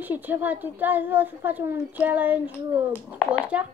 oameni și ce faceți azi? O să facem un challenge uh, cu ăștia.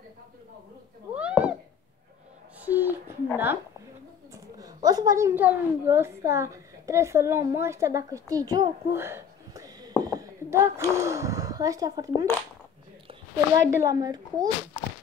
What? Și, da. O să facem challenge-ul ăsta. Trebuie să luăm ăștia dacă știi jocul. Dacă ăștia foarte multe. Pe luai de la Mercur.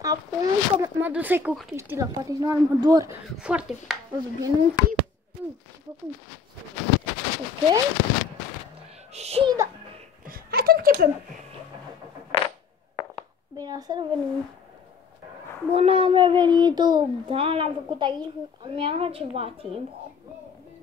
Acum că m-a dus cu Cristina, poate nu mă dor foarte. O să vin un chip. Ok. Bine, să revenim. Bună, am revenit. Da, l-am făcut aici. Mi-am luat ceva timp.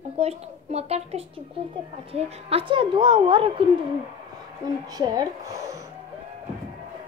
Acum, măcar că știu cum se face. Asta e a doua oară când încerc.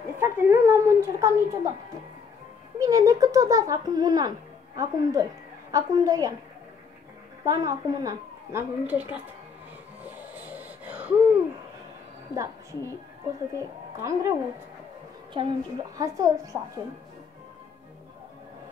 De frate, nu l-am încercat niciodată. Bine, decât odată, acum un an. Acum doi. Acum doi ani. Ba nu, acum un an. N-am încercat. Uf. Da, și o să fie cam greuț challenge Hai să o facem.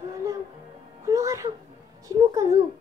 Aleu, Flora, și nu căzu.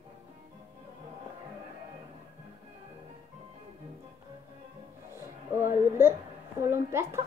O luăm pe asta.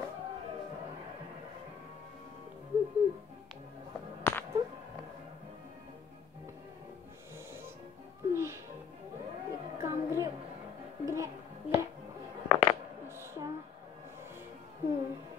E cam greu. Greu, greu. Așa. Hmm.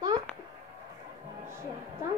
Da? Și asta.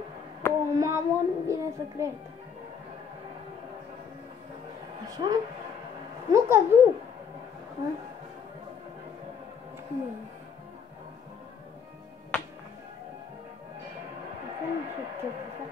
O, mamă, nu vine să cred. Așa? Nu căzu! Hmm. Nu știu ce să fac.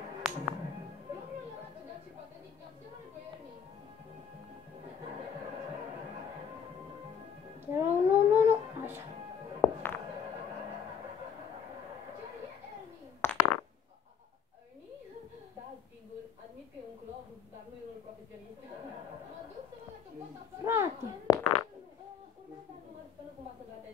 Frate.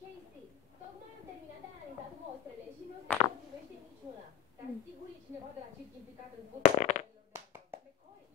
Casey, tocmai am terminat de analizat mostrele și nu se potrivește niciuna. Dar sigur e cineva de la CIP implicat în zbutul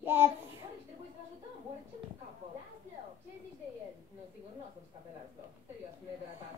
Yes. și trebuie să ajutăm. Oare ce nu scapă? Laslo, ce zici de el? Nu, sigur nu o să-mi scape Laslo. Serios, nu e de la ta.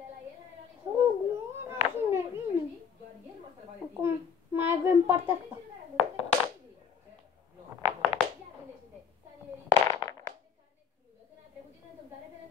De la el n-ai luat nicio Oh, glumă și nevin. Doar el m-a salvat de Acum mai avem partea asta. Ia gândește-te, s-a nimerit de carne crudă când a trecut din întâmplare pe lângă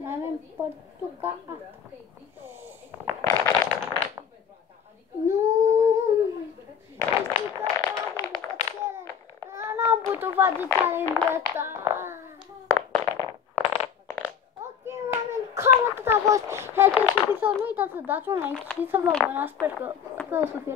Mai avem părtuca asta. că există o explicație pentru asta. Adică Nu! Știi că cade bucățele. Ah, N-am putut face challenge-ul ăsta. Ok, oameni, cam atât a fost. Hai să episod, nu uitați să dați un like și să vă abonați, sper că, că o să fie.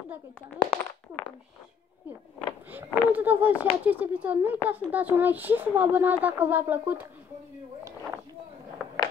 Nu știu dacă e challenge, totuși. eu. Cam atât a fost și acest episod. Nu uitați să dați un like și să vă abonați dacă v-a plăcut.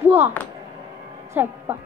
Wow! Stai, pa!